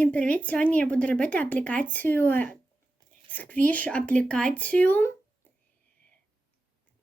Всім привіт! Сьогодні я буду робити аплікацію сквіш аплікацію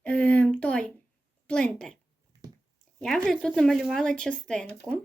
е, той плинтер. Я вже тут намалювала частинку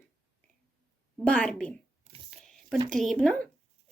Барбі. Потрібно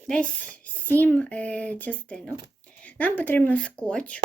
десь 7 е, частинок. Нам потрібно скотч,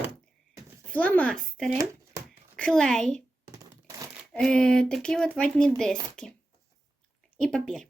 фломастери, клей, е, такі от ватні диски і папір.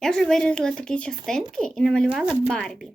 Я вже вирізала такі частинки і намалювала Барбі.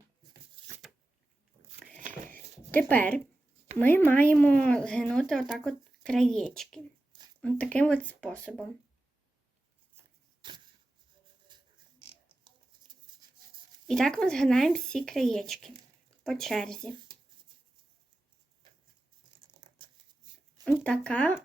Тепер ми маємо згинути отак от краєчки. От таким от способом. І так ми згинаємо всі краєчки по черзі. Ось така,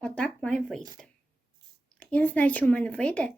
отак має вийти. Я не знаю, чи в мене вийде.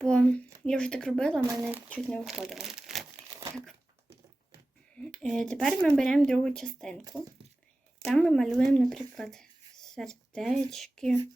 Бо я вже так робила, в мене чуть не виходило. Так. Е, тепер ми беремо другу частинку. Там ми малюємо, наприклад, сердечки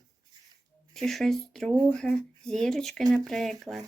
чи щось друге, зірочки, наприклад.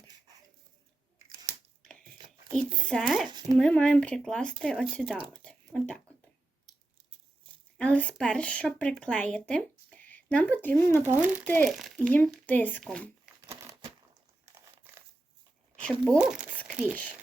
І це ми маємо прикласти от сюди. От. Отак от. Але спершу, щоб приклеїти, нам потрібно наповнити їм тиском щоб був сквіш.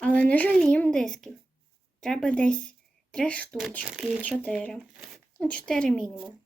Але не жаліємо дисків. Треба десь три штучки, чотири. Ну, чотири мінімум.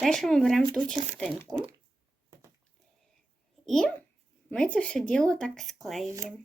Далі ми беремо ту частинку. І ми це все діло так склеюємо.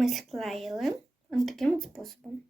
Ми склеїли таким от способом.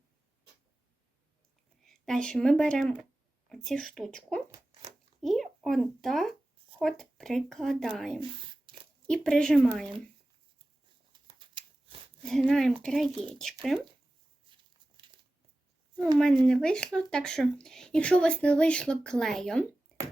Далі ми беремо оцю штучку і отак от прикладаємо і прижимаємо. Згинаємо краєчки. Ну, у мене не вийшло, так що, якщо у вас не вийшло клеєм,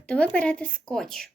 то ви берете скотч.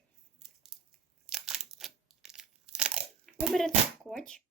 Ви берете скотч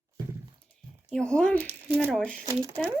його нарощуєте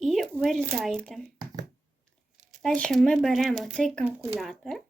і вирізаєте. Далі ми беремо цей калькулятор,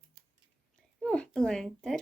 ну, плинтер.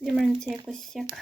Для мене це якось як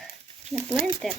не плинтер.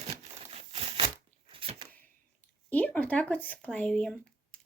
І отак от склеюємо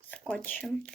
скотчем.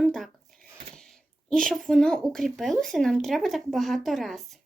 Он так. І щоб воно укріпилося, нам треба так багато раз.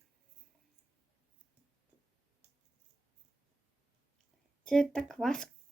Це так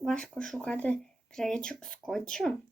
важко шукати краєчок скотчу.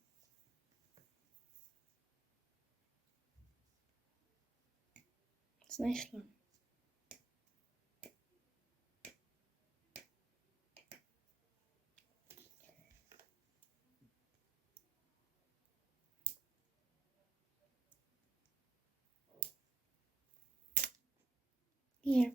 Знайшла. Є.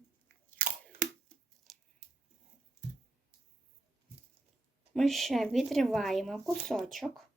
Ми ще відриваємо кусочок.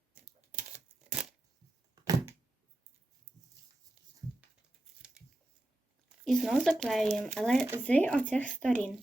І знову заклеюємо, але з оцих сторін.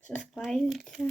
Все склеюється.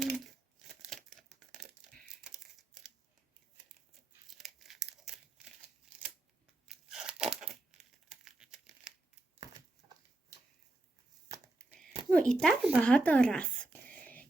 Ну і так багато раз.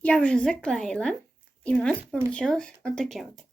Я вже заклеїла, і в нас вийшло отаке от.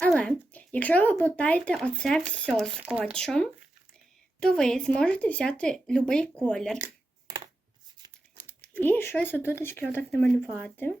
Але, якщо ви ботаєте оце все скотчем, то ви зможете взяти будь-який колір. І щось отуточки отак намалювати.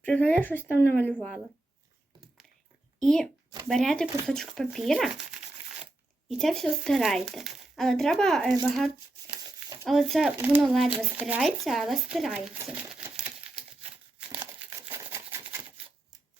Пригаю, я щось там намалювала. І берете кусочок папіра і це все стираєте. Але треба е, багато але це воно ледве стирається, але стирається.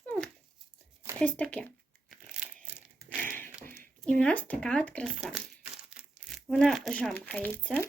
Ну, щось таке. І в нас така от краса. Вона жамкається.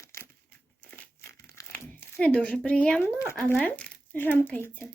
Не дуже приємно, але жамкається.